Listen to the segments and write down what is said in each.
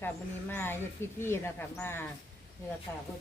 ค่บวันนี้มาเฮ็ดพิธีนะคะมานี่ละาคน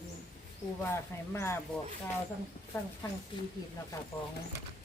กูว่าใครมาบอกกล่าทั้งทั้งทั้งสี่ทิศนะคะของ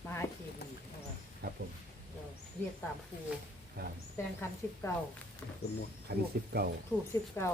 มาเจดีนะคะครับผมเรียกตามครูแตงคันสิบเก้าสมมคันสิบเก้าถูกสิบเก้า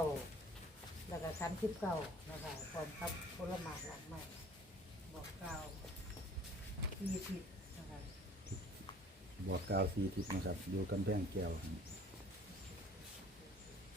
แล้วก็คันสิบเก้านะคะพร้อมครับผลหมากหลังใหม่บอกกล่าวสี่ทิศ บอกกล่าวสีทิศนะครับอยู่กำแพงแก้ว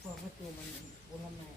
พวกวัตถุมันผลไม้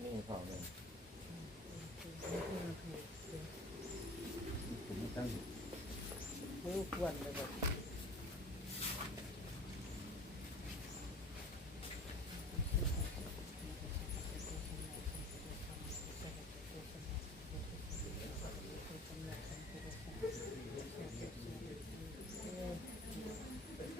นี่เขาเลยผมไม่ตั้งมือควรเลยแบบ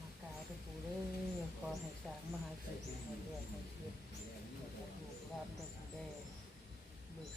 มากล่าวไปปูเด้อขอให้สร้างมหาเศรษฐีให้เรียกให้เกิดให้กับลูกหลานได้สิได้เบิก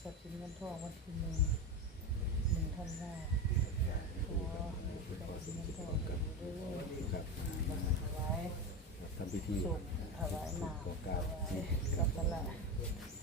ทรันทองวันที่หนึ่งหนึ่งท่านหน้าขอให้ทรัพย์สินเงินทองได้เด้อครับมาถวายทำพิธีสุขถวายนาถวายสักการะ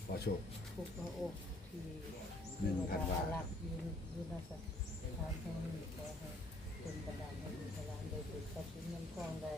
ขอโชคทุกพระองค์ที่หนึ่งธันวารักยืนยืนสถานแห่งนี้ขอให้เป็นประดานให้มีพลังได้เบิกทรัพย์สินเงินทองได้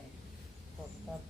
ขอบกับ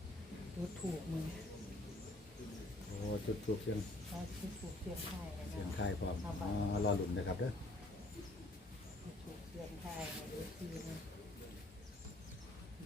ดูถูกมือ โอ้จุดทูบเสียงถ้าที่ถูกเสียงไทยนะเสียงไทายพร้อมอ๋อรอหลุนนะครับเด้อที่ถูกเสียงไทยนะดูทีนะ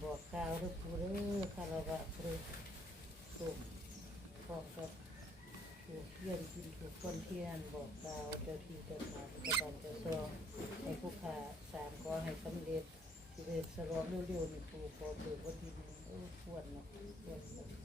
บอกกล่าวเรื่องผู้เด้อคารวะพระสุขพร้อมกับถูกเทียนกินถูกต้นเทียนบอกกล่าวเจ้าที่เจ้าทางเจ้าบ้านเจ้าซองให้ผู้ขาสามขอให้สำเร็จสิเร็จสรองเร็วๆนี่ครูขอเบิกวันที่หนึ่งเออควรเนาะควรเนาะ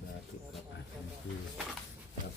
สาธุครับอะขอบคุณครับ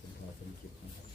คุณพ่อสมจิตนะครับ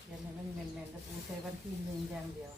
เขียนให้มันแมนๆแล้วกูใช้วันที่หนึ่งอย่างเดียว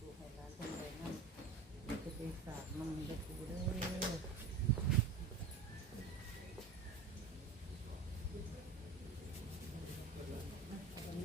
ดูให้ร้านตรงไหนนั่นจะไปฝากมันจะกูเด้อ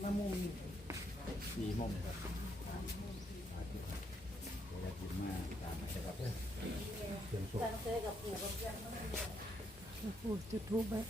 มะม่วงสี่โมงครับสาธุครับเดี๋ยวจะกินมาตามนะครับเด้อเสียงโชคตั้งใจกับปู่กับย่ามันปูจุดทูบไว้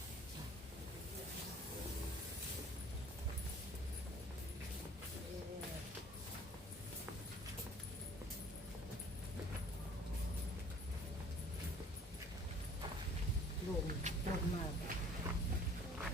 ลมลมมาก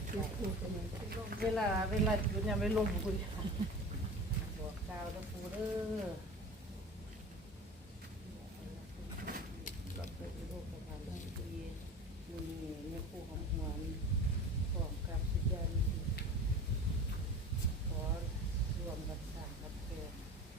เวลาเวลาจุดเนี่ยไม่ลมคุยบอกกล่าวแล้วปูเด้อรับไปที่โลกประมาณทั้งปีมือนี้เนี่ยผู้ของหวนของกับสิยานิธิขอรวมกันสร้างกับเพร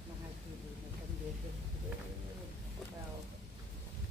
มหาคีดีในสำเร็จเป็นเด้อเรา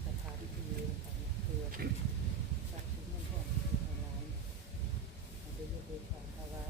สถานที่ของเพื่อสักดิ์สิทธิ์เงินทองในร้านให้ได้ยกเว้นความภาวะ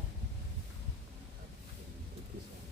จุดที่สอง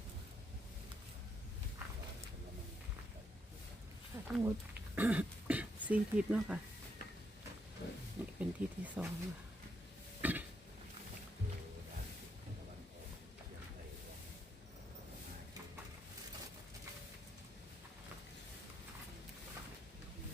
ทั้งหมด สี่ทิศเนาะค่ะ นี่เป็นทิศที่สองค่ะ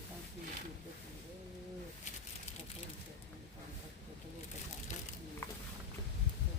ตั้งสี่สิบเด้อเด้อขอบคุณเจ้าของความขอบคุณลูกประชาชนที่เจ้า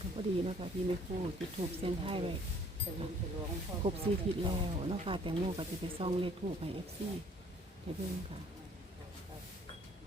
ก็พอ ดีเนาะคะที่ไม่พูดจุดทูบเส้นท้ายไว้เจริญฉลองพ่อครบสี่ทิศแล้วเนาะค่ะแต่โมก็จะไปซ่องเลขทูบให้เอฟซีได้เบิ่งค่ะ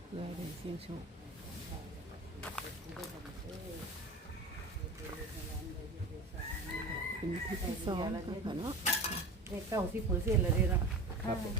เพื่อให้ได้เสี่ยงโชคเป็นทิศที่สองค่ะเนาะได้เก้าสิบเปอร์เซ็นต์เลยเด้เนาะครับผม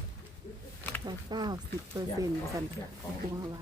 ก็เก้าสิบเปอร์เซ็นต์สันค่ะครูฮาวา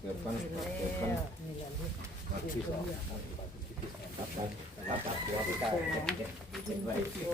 เกิดฟันแล้วเกิดฟัน นี่แหละลูกวันที่สองครับผมรับตัดตัวพี่กายเก็บไว้เอิ้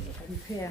นเป็นแพง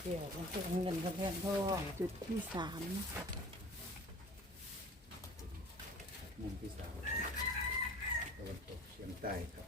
เกี่ยวมันเป็นเงินกับแพงทองจุดที่สามเนาะมุมที่สามตะวันตกเฉียงใต้ครับ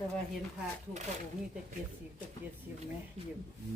แต่ว่าเห็นพระถูกพระองค์มีแต่เกียรติสิบแต่เกียรติสิบไหมหยิบอื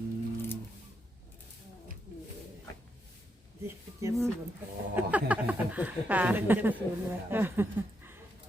มเกียรติศูนย์อ๋อค่ะเกียรติศูนย์ไว้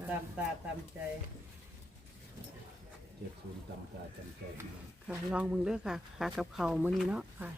ตามตาตามใจเจ็ดศูนย์ตำตาจำใจนะครับค่ะลองมึงเด้อค่ะค่ะกับเขาวมื้อนี้เนาะค่ะ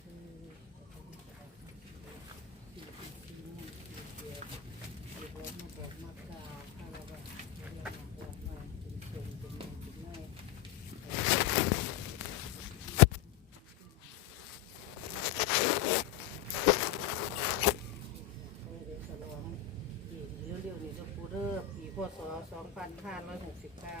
เด้อปีพศสองพันห้าร้อยหกสิบเก้า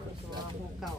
พศหกเก้า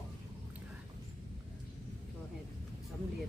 ก็ให้สำเร็จ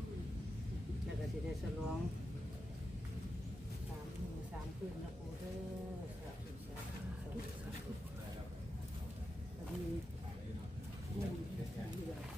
แล้วก็จะได้ฉลองสามมือสามคืนนะปูเด้อสาธุสาธุสาธุแล้วมี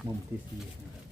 มุมที่สี่นะครับ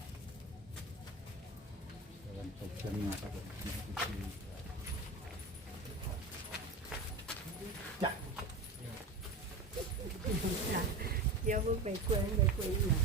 ตะวันตกเฉียงเหนือครับผมมุมที่สี่ เดี๋ยวมึงไปคุยไปคุยอีก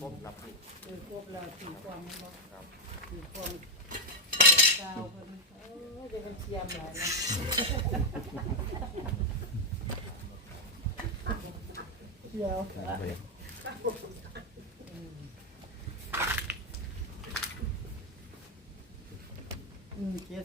พบกับผู้คือพวกเราถือความมันบ่ถือความกาวเพิ่นเออจะเป็นเชียมหลายนะเดี๋ยว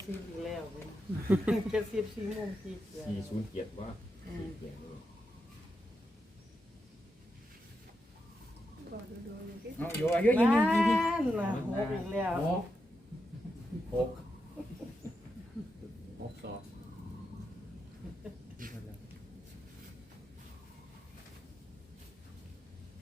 ครับผมอืมเจ็ดอีกแล้วเลยเจ็ดสิบสี่โมงสี่เจ็ดสี่ศูนย์เจ็ดว่าอืมเอาอยู่อายุยังบ้ายังกี่นน่ะหกอีกแล้วหกหกหกสอง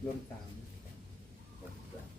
รวมสามหกสาม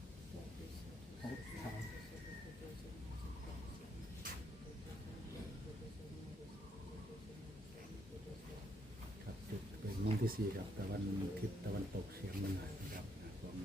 ครับจุดเป็นมุมที่สี่ ครับตะวันทิศตะวันตกเฉียงเหนือนะครับของ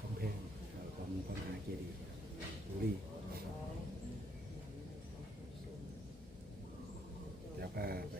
กำแพงของพระมหาเจดีย์บุรีเดี๋ยวพาไป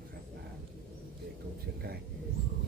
นะครับมาเด็กกรมเชียงใต้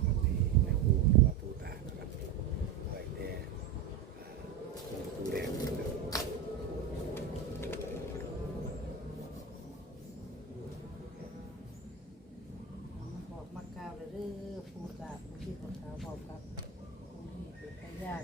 ครับที่แม่ครูหรือว่าผู้ตานะครับไปแต่อ่าองค์ปู่แดงนะครับ บอกมากล่าวเลยเด้อผู้ตาผู้ที่ของเขาบอกกับผู้ที่เป็นพยาน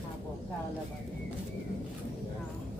หาบอกกล่าวแล้วบัด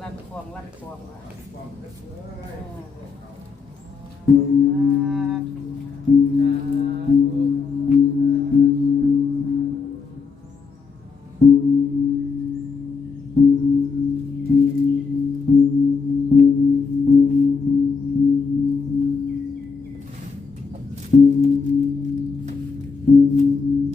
ลั่นคลองลั่นคลองอะ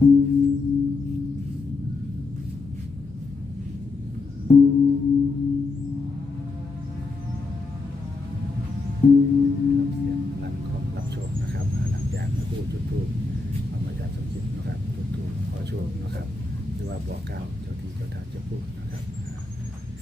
บอกกล่าวเจ้าที่เจ้าทางเจ้าพูดนะครับ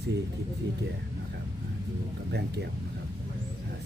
สี่ทิศสี่แก่นะครับอยู่กำแพงแก้วนะครับ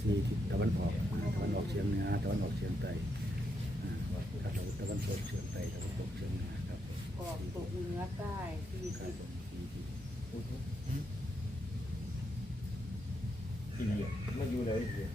สี่ทิศตะวันออกตะวันออกเฉียงเหนือตะวันออกเฉียงใต้ ครับตะวันตกเฉียงใต้ตะวันตกเฉียงเหนือครับออกตกเหนือใต้ที่ครัที่ผมสี่ทิศกินเยอะมาอยู่เลยอินเยอะ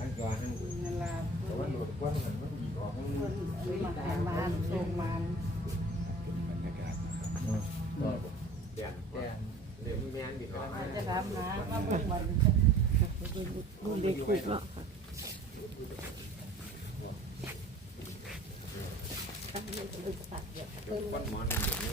ร่างกายทั้งเวลาแต่เพิ่ว่านโดดกว้างมันมันดีออกมันเพิ่นซื้อมาให้มานส่งมานเป็นบรรยากาศนะครับแดนแดนเดี๋ยวแมนดีกว่าจะถามหามาเบิ่งมันรุ่นเด็กถูกเนาะค่ะ ตั้งให้เป็นลูกปัดเดียวเพิ่มก้อนหมอนั่นเดี๋ยวนี้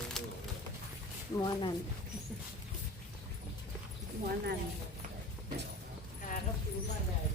หมอนั่นหมอนั่นหาก็ซื้อมาแล้ว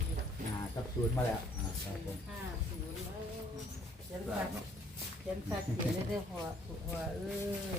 อ่าครับศูนย์มาแล้วอ่าครับผมห้าศูนย์แล้วเขียนสักเขียนสักเขียนได้ได้พอพอเอ้ย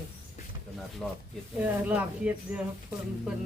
ขนาดรอบคิดเออรอบเฮ็ดเดียวเพิ่นเพิ่น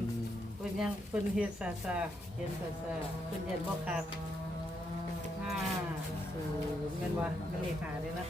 เพิ่นยังเพิ่นเฮ็ดซาซาเขียนซาซาเพิ่นเฮ็ดบ่ขาดห้าศูนย์แม่นบ่มันเลขหาได้ละ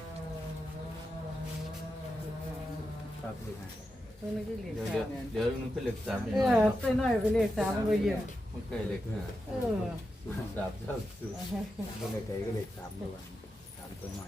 ครับเลยนะเพิ่นนี่คือเลขเดี๋ยวสาเดี๋ยวมเนี่ยเดี๋ยวมันเป็นเหล็กสามเออตัวน้อยเป็นเลขสามมันบ่เยี่ยมมันใกล้เหล็กห้าเออศูนย์สามเท่าศูนย์ก็เลยใจก็เลยสามด้วยสามตัวใหม่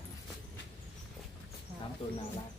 สามตัวนารัก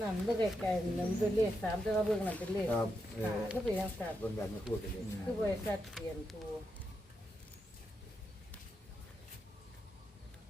นั่นบ่ไกลๆนั่นเป็นเลขสามแต่ว่าเบิ่งนั่นเป็นเลขครับเอหาอก็เป็นจังซั่นบนแบบไม่พูดกันเลยคือบ่ได้ชัดเจนตัว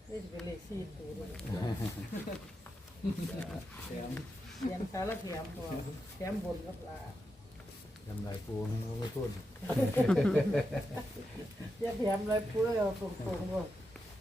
นี่สิเป็นเลขสี่ตัวเลย เขียนสารเทียมพอแถมบนกับลาทำลายปูไม่พูดอย่าแถมเลยปุ้ยเอาตรงๆบ่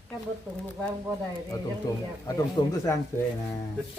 แค่บ่ตรงลูกว่าบ่ได้เด้เอาตยังรงมีๆเอาตรงๆก็สร้างเสยนะ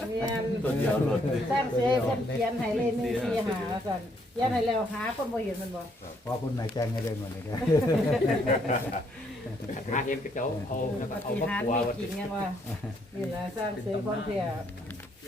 แม่นตัวเดียวหลดเลยสร้างเสียเพิ่นเขียนให้เลยหนึ่งสี่หาสั่นเขียนให้แล้วหาคนบ่เห็นมันบ่เพราะคุณนายแจ้งให้ได้หมดเลยนะหาเห็นกระเจ้าเอาแล้วปก็เอาฏิมาหารปัวมีวันจริงยังว่านี่ล่ะสร้างเสียความเพีย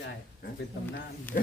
รใช่เป็นตำนานจะ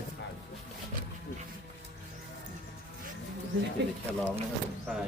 ฉลองนะครับใช่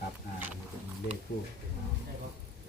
ครับอ่าเป็นเลขคู่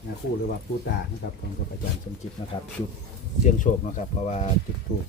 นะคู่หรือว่าผู้ตานะครับผมกับอาจารย์สมจิตนะครับจุดเสียงโชคนะครับ เพราะว่าจุดถูก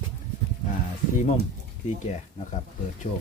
อ่าสีม่มสีแก่นะครับ เปิดโชค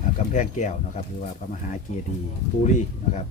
อ่ากำแพงแก้วนะครับหรือว่าพระมหาเกียรติปูรีนะครับ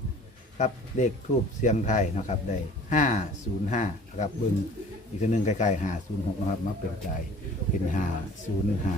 ครับเลขทูบเสียงไทยนะครับได้ห้าศูนย์ห้านะครับเบึงอีกตัวหนึ่งใกล้ๆห้าศูนย์หกนะครับมาเปลี่ยนใจเป็นห้าศูนย์ห้า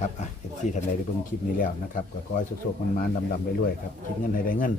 ครับอะเอฟซีท่านใดได้เบิ่งคลิปนี้แล้วนะครับก็ขอให้สุขๆมันๆดำๆไปเรื่อยครับคิดเงินให้ได้เงิน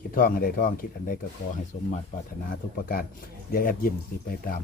คิดท่องให้ได้ท่องคิดอันใดก็ขอให้สมมาตรปรารถนาทุกประการเดี๋ยวแอดยิ้มสิไปตาม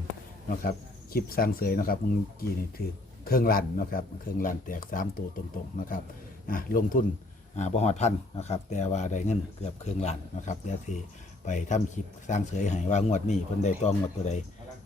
นะครับคลิปสร้างเสยนะครับมึงกี่นี่ถือเครื่องรันนะครับเครื่องรันแตกสามตัวตรงๆนะครับอะลงทุน อ่าประหอดพันนะครับ แต่ว่าได้เงินเกือบเครื่องรันนะครับเดี๋ยวสิไปทำคลิปสร้างเสยให้ว่างวดนี้เพิ่นได้ต้องงวดตัวใด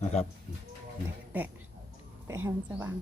นะครับนี่แปะแปะให้มันสว่าง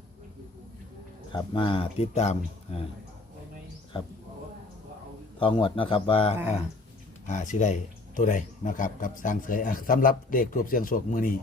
ครับมาติดตามอ่าครับทองงวดนะครับว่าอ่าอ่าสิได้ตัวใดนะครับกับสร้างเสยอะสำหรับเด็กตัวเสียงโศกมือนี้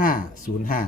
ห้าศูนย์ห้า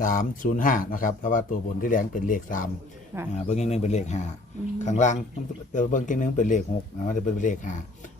สามศูนย์ห้านะครับเพราะว่าตัวบนที่แรงเป็นเลขสามค่ะ อ่าเบิ้งอีกหนึงเป็นเลขห้าข้างล่างเบิ้งอีกหนึงเป็นเลขหกอ่ามันจะเป็นเลขห้า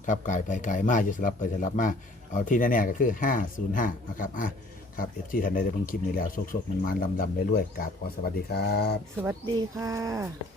ครับกายไปกายมาจะสลับไปสลับมาเอาที่แน่ๆก็คือห้าศูนย์ห้านะครับอะครับเอฟซีทันใดได้เบิ่งคลิปนี้แล้วโศกๆมันมันๆดำๆเรื่อยๆกราบขอสวัสดีครับ สวัสดีค่ะ